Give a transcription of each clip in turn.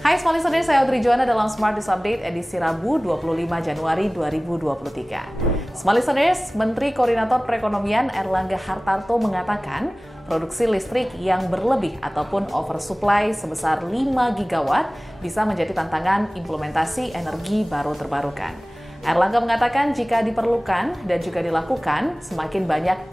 Hai Smart Listeners, saya Audrey Joana dalam Smart News Update edisi Rabu 25 Januari 2023. Smart Listeners, Menteri Koordinator Perekonomian Erlangga Hartarto mengatakan produksi listrik yang berlebih ataupun oversupply sebesar 5 gigawatt bisa menjadi tantangan implementasi energi baru terbarukan. Erlangga mengatakan jika diperlukan dan juga dilakukan semakin banyak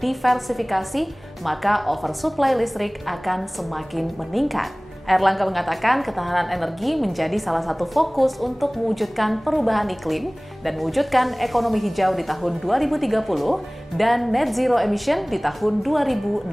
diversifikasi, maka oversupply listrik akan semakin meningkat. Erlangga mengatakan ketahanan energi menjadi salah satu fokus untuk mewujudkan perubahan iklim dan mewujudkan ekonomi hijau di tahun 2030 dan net zero emission di tahun 2060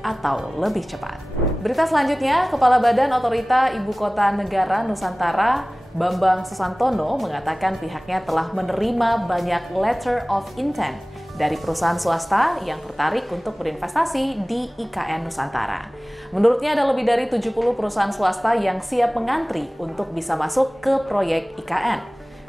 atau lebih cepat. Berita selanjutnya, Kepala Badan Otorita Ibu Kota Negara Nusantara Bambang Susantono mengatakan pihaknya telah menerima banyak letter of intent dari perusahaan swasta yang tertarik untuk berinvestasi di IKN Nusantara. Menurutnya ada lebih dari 70 perusahaan swasta yang siap mengantri untuk bisa masuk ke proyek IKN.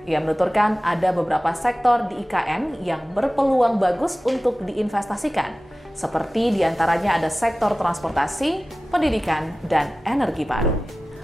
Ia menuturkan ada beberapa sektor di IKN yang berpeluang bagus untuk diinvestasikan, seperti di antaranya ada sektor transportasi, pendidikan, dan energi baru.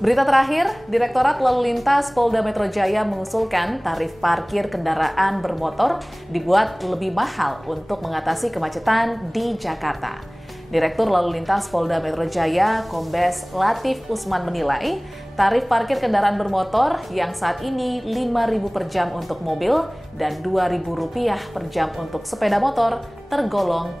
Berita terakhir, Direktorat Lalu Lintas Polda Metro Jaya mengusulkan tarif parkir kendaraan bermotor dibuat lebih mahal untuk mengatasi kemacetan di Jakarta. Direktur Lalu Lintas Polda Metro Jaya, Kombes Latif Usman menilai, tarif parkir kendaraan bermotor yang saat ini Rp5.000 per jam untuk mobil dan Rp2.000 per jam untuk sepeda motor tergolong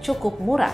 cukup murah.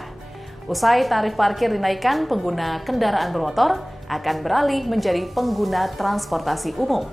Usai tarif parkir dinaikkan, pengguna kendaraan bermotor akan beralih menjadi pengguna transportasi umum.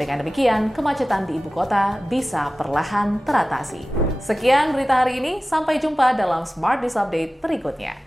Dengan demikian, kemacetan di ibu kota bisa perlahan teratasi. Sekian berita hari ini, sampai jumpa dalam Smart News Update berikutnya.